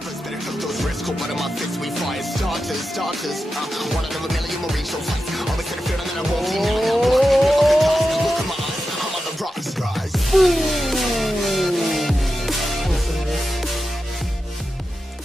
choppers, better cook those risks. Cold in my fists, we fire starters, starters. Uh, one of a million marine show fights. Always in the field and then I won't see now. Look in my eyes, I'm on the rocks. Rise.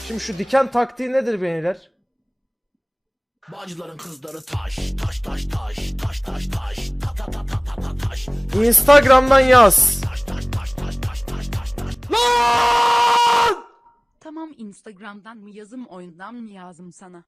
Şimdi şu diken taktiği nedir beyler? Bağcıların kızları taş, taş, taş, taş, taş, taş, taş, ta ta ta ta ta ta taş, Instagram'dan yaz. Instagram'dan mı yazım oyundan mı yazım sana?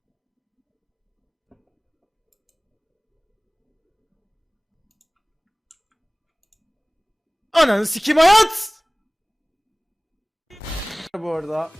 Ananı sikim hayat! Bu arada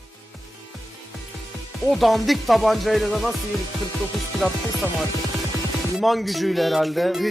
o dandik tabancayla da nasıl yeni 49 kill attıysam artık iman gücüyle herhalde.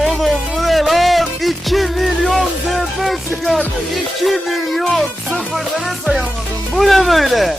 Oğlum bu ne lan? 2 milyon ZP çıkardı. 2 milyon. Sıfırlara sayamadım. Bu ne böyle?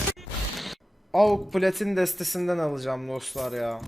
AUK platin destesinden alacağım dostlar ya.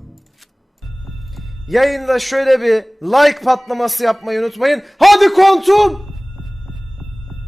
Yayında şöyle bir like patlaması yapmayı unutmayın. Hadi kontum!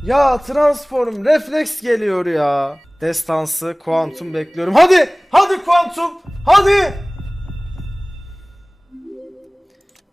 Ya transform refleks geliyor ya. Destansı kuantum bekliyorum. Hadi! Hadi kuantum! Hadi!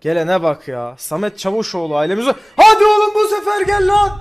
Gelene bak ya. Samet Çavuşoğlu ailemize. Hadi oğlum bu sefer gel lan!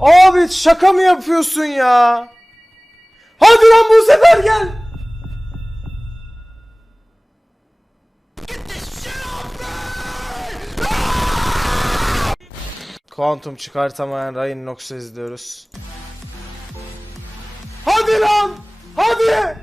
Abi şaka mı yapıyorsun ya? Hadi lan bu sefer gel. Quantum çıkartamayan Ryan Nox'u izliyoruz. Hadi lan! Hadi!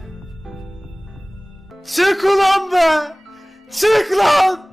Çık ulan be! Çık lan!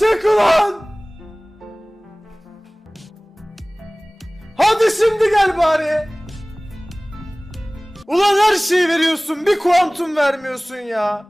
Çık ulan! Hadi şimdi gel bari! Ulan her şeyi veriyorsun bir kuantum vermiyorsun ya.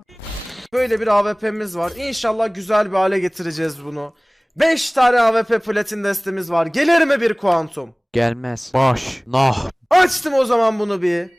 Böyle bir AWP'miz var. İnşallah güzel bir hale getireceğiz bunu. 5 tane AWP platin destemiz var. Gelir mi bir kuantum? Gelmez. Baş. Nah. Açtım o zaman bunu bir.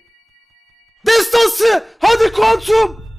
Destansı! Hadi kuantum!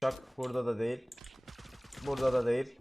Çak burada da değil. Burada da değil.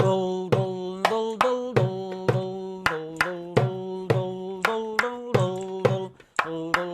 Dol dol dol dol dol dol dol dol dol dol dol dol dol dol dol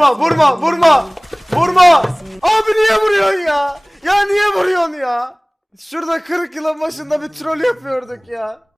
Vurma vurma vurma! Vurma! Abi niye vuruyorsun ya? Ya niye vuruyorsun ya? Şurada 40 yılın başında bir troll yapıyorduk ya.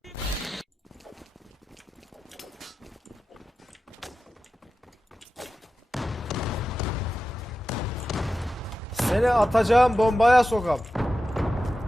Seni atacağım bombaya sokam.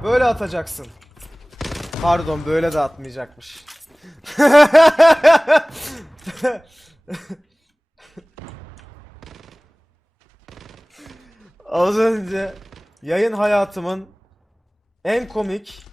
Böyle atacaksın. Pardon böyle de atmayacakmış. Az önce yayın hayatımın en komik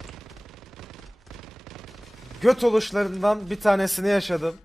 göt oluşlarından bir tanesini yaşadım.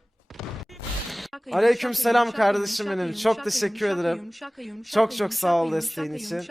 Aleyküm selam kardeşim benim. Çok teşekkür ederim. Çok çok sağ ol desteğin için.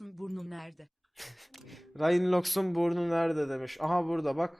Burnun nerede? Ryan Lox'un burnu nerede demiş. Aha burada bak.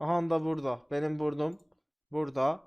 Aha da burada. Benim burnum burada.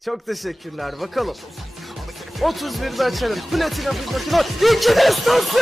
Çok teşekkürler. Bakalım. 31'de açarım. Platina makine. İki destansı!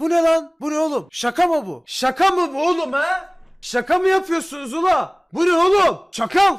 Bu ne lan? Bu ne oğlum? Şaka mı bu? Şaka mı bu oğlum ha? Şaka mı yapıyorsunuz ula? Bu ne oğlum? Çakal!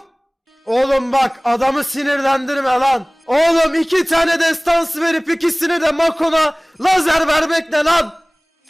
Oğlum bak adamı sinirlendirme lan. Oğlum iki tane destansı verip ikisini de Makon'a lazer vermek ne lan?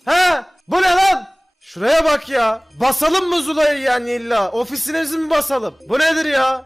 He? Bu ne lan? Şuraya bak ya. Basalım mı Zula'yı yani illa? Ofisinizi mi basalım? Bu nedir ya?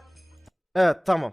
Evet tamam.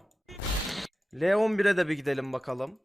L11'e de bir gidelim bakalım.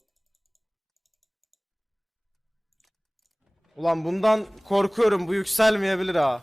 Ulan bundan korkuyorum bu yükselmeyebilir ha.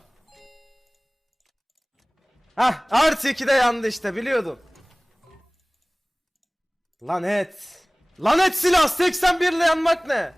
Hah artı 2 de yandı işte biliyordum. Lanet. Lanet silah 81 ile yanmak ne?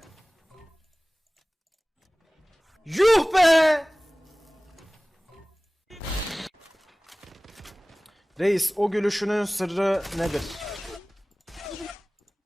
Yuh be! Reis o gülüşünün sırrı nedir?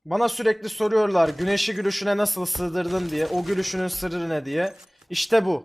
Bana sürekli soruyorlar güneşi gülüşüne nasıl sığdırdın diye. O gülüşünün sırrı ne diye. İşte bu.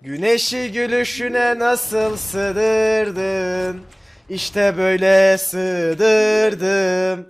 Güneşi gülüşüne nasıl sığdırdın? İşte böyle sığdırdım.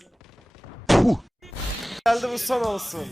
Geldi bu son olsun.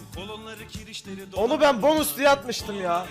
Onu ben bonus diye atmıştım ya.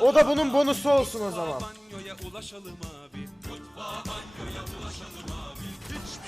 O da bunun bonusu olsun o zaman.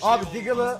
Abi Diggle'ı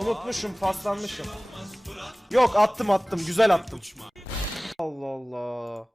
unutmuşum, paslanmışım. Yok attım attım, güzel attım. Allah Allah.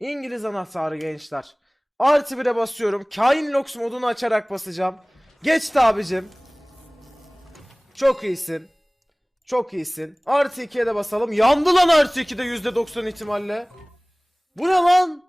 İngiliz anahtarı gençler. Artı 1'e basıyorum. Kain Locks modunu açarak basacağım. Geçti abicim. Çok iyisin. Çok iyisin. Artı 2'ye de basalım. Yandı lan artı 2'de %90 ihtimalle. Bu ne lan?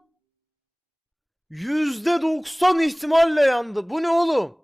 %90 ihtimalle yandı. Bu ne oğlum?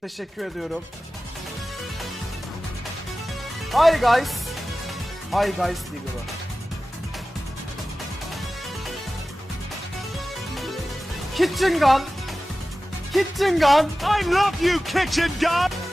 Teşekkür ediyorum. Hi guys. Hi guys Diggle'ı. Kitchen gun. Kitchen gun. I love you, kitchen gun!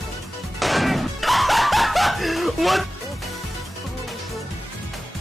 What?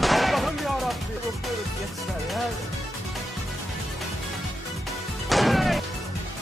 Allah'ım yarabbim. Bakıyoruz gençler yani.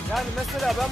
Yani mesela ben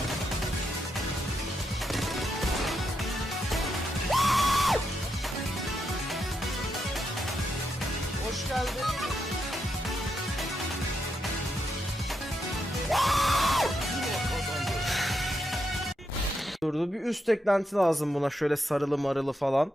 üst eklenti lazım buna. Şöyle sarılı marılı falan.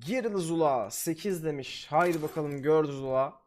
Girl Zula 8 demiş. Haydi bakalım gördü Zula.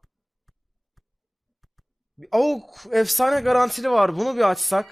Avuk efsane garantili var. Bunu bir açsak.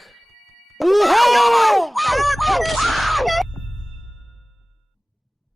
Oha!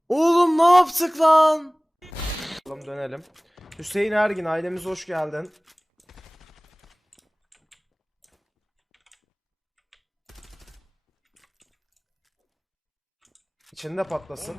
Oğlum ne yaptık lan? Bakalım dönelim. Hüseyin Ergin ailemiz hoş geldin. İçinde patlasın.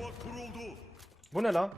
Bu ne lan?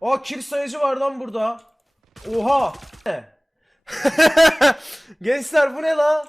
Aa kill sayıcı var lan burada. Oha. Ne? Gençler bu ne lan?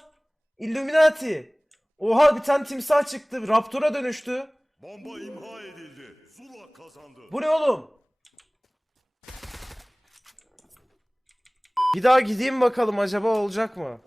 Illuminati. Oha bir tane timsah çıktı. Raptor'a dönüştü. Bomba imha edildi. Zula kazandı. Bu ne oğlum? Bir daha gideyim bakalım acaba olacak mı?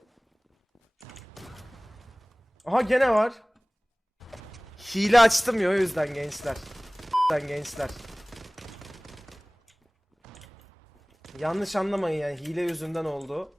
Aha gene var. Hile açtım ya o yüzden gençler. yüzden gençler. Yanlış anlamayın yani hile yüzünden oldu.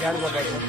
Gel babacığım.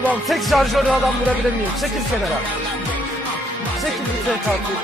Ulan tek şarjörlü adam vurabilir miyim? Çekil kenara. Çekil bir tek artık.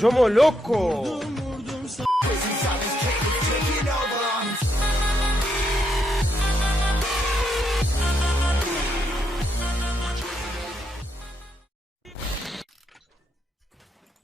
Jomo Loco.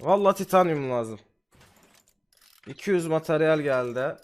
Vallahi titanyum lazım. 200 materyal geldi.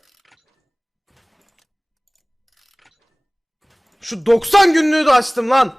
Şu 90 günlüğü de açtım lan.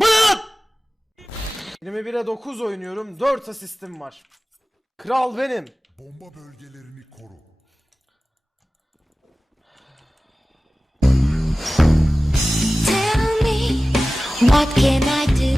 Lan? 21'e 9 oynuyorum. 4 asistim var. Kral benim. Bomba bölgelerini koru. What can I do?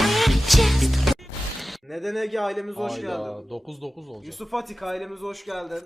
I just Neden Ege ailemiz hoş Hayda, geldin. 9-9 olacak. Yusuf Atik ailemiz hoş geldin.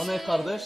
O ne kardeş?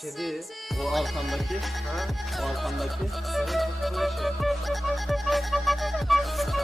Kedi. O arkandaki. Ha? O arkandaki.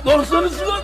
Lan lan!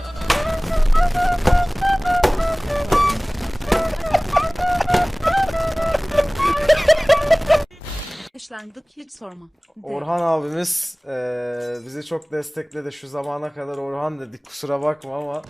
Yaşlandık hiç sorma. De. Orhan abimiz eee, bizi çok destekledi. Şu zamana kadar Orhan dedik kusura bakma ama.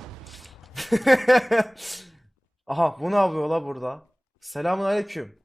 Aha bu ne yapıyor la burada? Selamun aleyküm.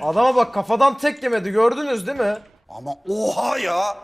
Adama bak kafadan tek yemedi gördünüz değil mi? Ama oha ya.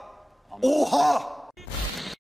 Oha.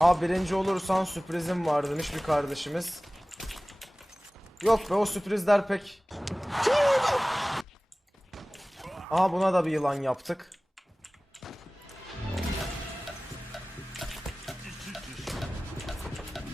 Abi birinci olursan sürprizim var demiş bir kardeşimiz. Yok be o sürprizler pek. Aha buna da bir yılan yaptık.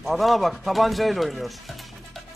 Adama bak tabancayla oynuyor.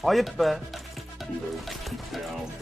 Ayıp be.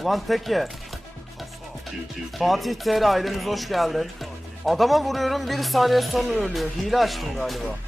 Ulan tek ye. Fatih TR ailemiz hoş geldin. Adama vuruyorum bir saniye sonra ölüyor. Hile açtım galiba.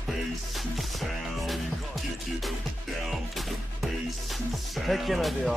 Tek yemedi ya.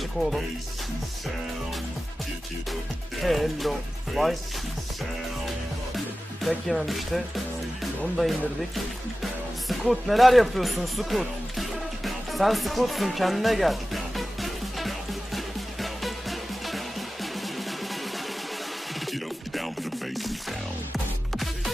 Çık oğlum. Hello. Vay. Tek yememişti. Onu da indirdik. Scoot neler yapıyorsun Scoot? Sen Scoot'sun kendine gel.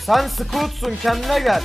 Sen Scoot'sun kendine gel.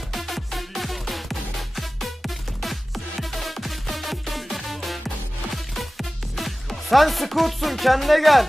Sen Scoot'sun kendine gel.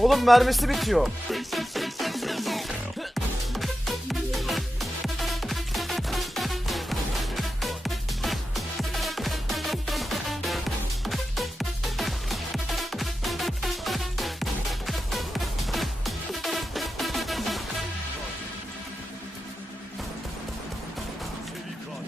Oğlum mermisi bitiyor.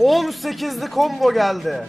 On sekizli combo geldi.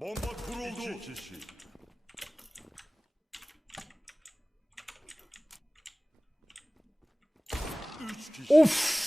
Bomba kuruldu. İki kişi. Üç kişi. Of.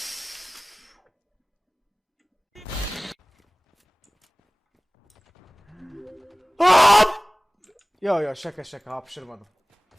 Yo yo şaka şaka hapşırmadım.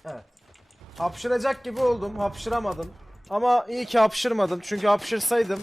Evet. Hapşıracak gibi oldum, hapşıramadım. Ama iyi ki hapşırmadım çünkü hapşırsaydım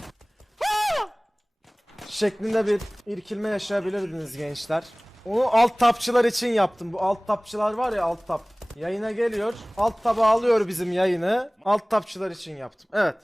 şeklinde bir irkilme yaşayabilirdiniz gençler. Onu alt tapçılar için yaptım. Bu alt tapçılar var ya alt tap. Yayına geliyor. Alt taba alıyor bizim yayını. Alt tapçılar için yaptım. Evet.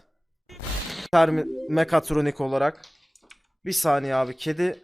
Termi mekatronik olarak. Bir saniye abi kedi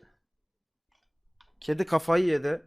Kedi kafayı yedi.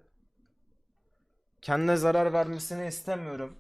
Kendine zarar vermesini istemiyorum.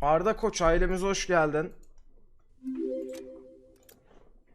Arda Koç ailemiz hoş geldin.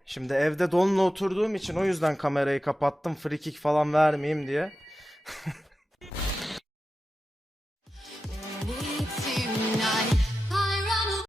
Şimdi evde donla oturduğum için o yüzden kamerayı kapattım. Free kick falan vermeyeyim diye.